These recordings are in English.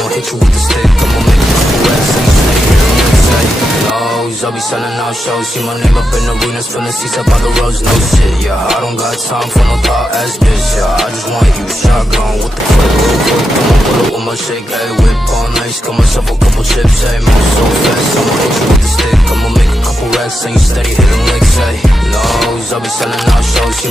I'ma hit you with the stick, I'ma make you sweat, say, stay here, let's say, lows, I'll be selling out shows, see my name up in the arenas, filling seats up by the roads, no shit, yeah, I don't got time for no thought ass bitch, yeah, I just want you shotgun with the clip, real quick, I'ma pull up with my shake, hey, whip on ice, got myself a couple chips, hey, move so fast, I'ma hit you with the stick, I'ma make a couple racks, and you steady hitting licks, hey, lows, I'll be selling out shows, see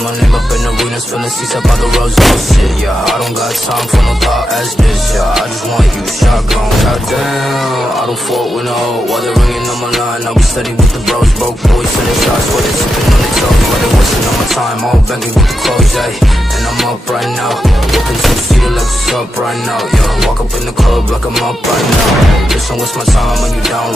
my name up in the arenas, filling seats up by the roads, no oh, shit, yeah, I don't got time for no thought ass bitch, yeah, I just want you shotgun, goddamn, I don't fuck with no, while they ringing on my line, I'll be steady with the bros, broke boys, sending shots, while they sipping on the toes, while they wasting all my time, all begging with the clothes, ayy, and I'm up right now, walking two seater like what's up right now, yeah, walk up in the club like I'm up right now, bitch, don't my time when you down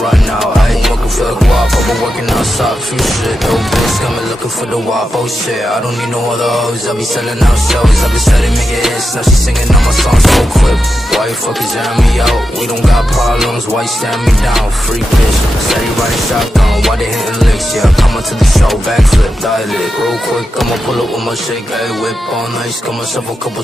right now, ayy, working for the guap, I've been working outside, shit, though, bitch, me looking for the wop, oh shit, I don't need no other hoes, I be selling out shows, I be steady making hits, now she singing all my songs so quick, why you fucking jam me out, we don't got problems, why you stand me down, free bitch, steady riding shotgun, why they hitting licks, yeah, coming to the show, backflip, dial it, real quick, I'ma pull up with my shake, ayy, whip on ice, got myself a couple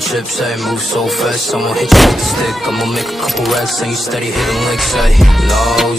chips, ayy, move so fast, I'ma hit you with the stick, I'ma make a couple racks, and you steady hitting licks, ayy,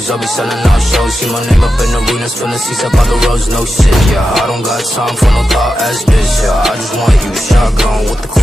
lows, I'll be selling out shows, see my name up in the arenas, filling seats up by the roads, no shit, yeah, I don't got time for no thought ass bitch, yeah, I just want you shotgun with the